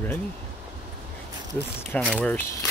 Ready? This is kind of where she,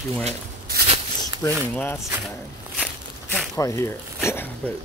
she went sprinting last time. Not quite here, but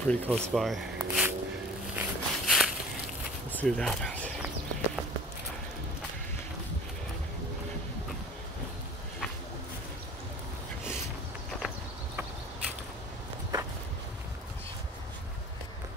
pretty close by. Let's see what happens.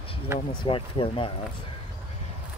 She's almost walked four miles.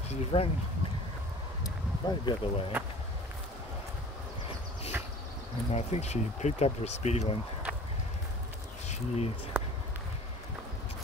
She's running quite a bit way. And I think she picked up her speed when she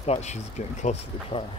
thought she was getting close to the car.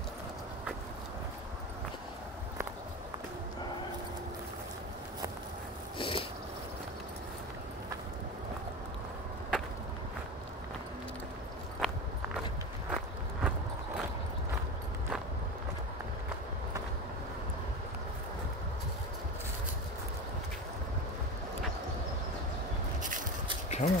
Come on.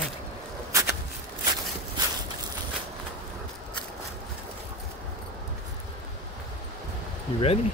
You ready?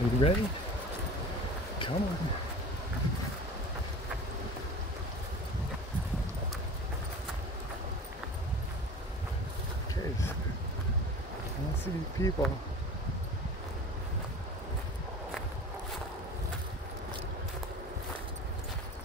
Are you ready? Come on. Okay. I don't see any people.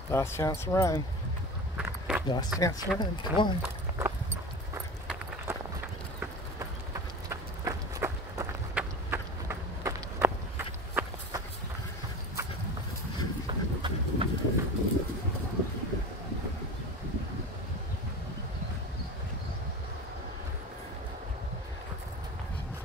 Last chance to run. Last chance to run. Come on.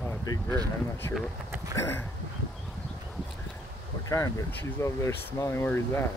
A big bird. I'm not sure what, what kind, but she's over there smelling where he's at.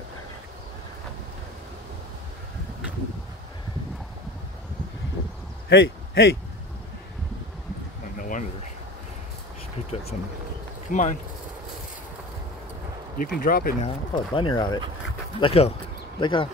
Hey, hey. No wonder she picked up some. Come on. You can drop it now. Oh, bunny rabbit. Let go. Let go.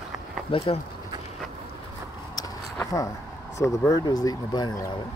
Let go. Huh. So the bird was eating the bunny rabbit.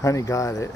Honey got it.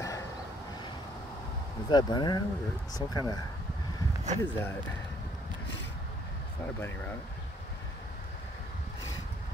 Is that bunny rabbit or some kind of. What is that? It's not a bunny rabbit.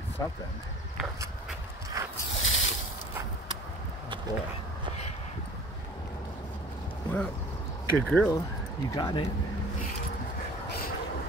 It's something. Boy. Well, good girl. You got it.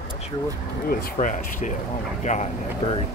Not sure what. It was fresh, too. Oh my god, that bird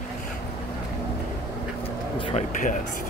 was probably pissed.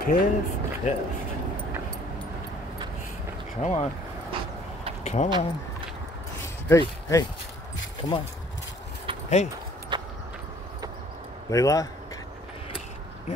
Pissed, pissed. Come on. Come on. Hey, hey. Come on. Hey. Layla?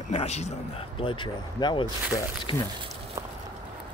Now she's on the blood trail. That was fresh. Come here.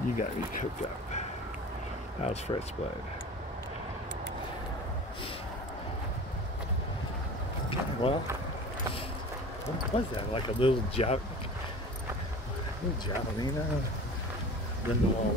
You got me cooked up. That was fresh blood. Well, what was that? Like a little jav little javelina? Brindle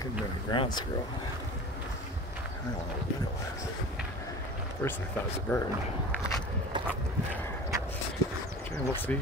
Couldn't be a ground squirrel. I don't know what it was. First I thought it was a bird. Okay, we'll see.